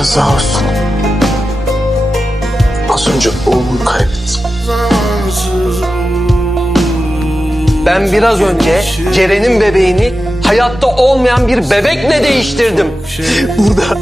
rıza olsun. Az önce oğlumu kaybettim. Ben biraz önce Ceren'in bebeğini hayatta olmayan bir bebekle değiştirdim. Burada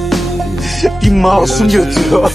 bir masum götürüyor.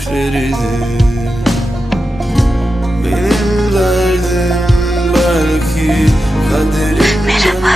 Merhaba.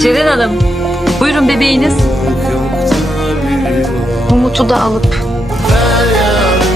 Ceren Hanım buyurun bebeğiniz. Umut'u da alıp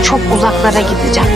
çok uzaklara gideceğim.